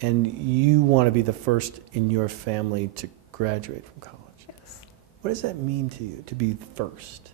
and you want to be the first in your family to graduate from college. Yes. What does that mean to you to be first?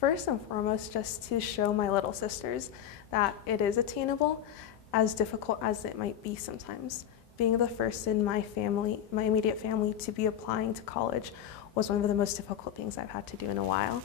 First and foremost, just to show my little sisters that it is attainable, as difficult as it might be sometimes. Being the first in my family, my immediate family, to be applying to college was one of the most difficult things I've had to do in a while.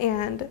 And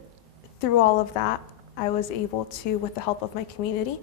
through all of that, I was able to, with the help of my community,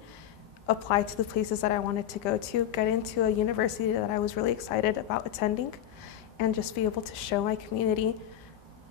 apply to the places that I wanted to go to, get into a university that I was really excited about attending, and just be able to show my community,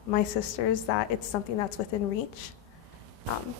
my sisters, that it's something that's within reach. Um,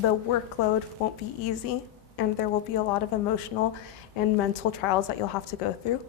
the workload won't be easy, and there will be a lot of emotional and mental trials that you'll have to go through.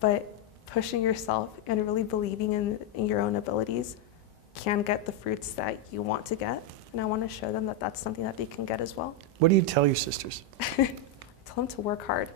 But pushing yourself and really believing in, in your own abilities can get the fruits that you want to get. And I want to show them that that's something that they can get as well. What do you tell your sisters? Tell them to work hard.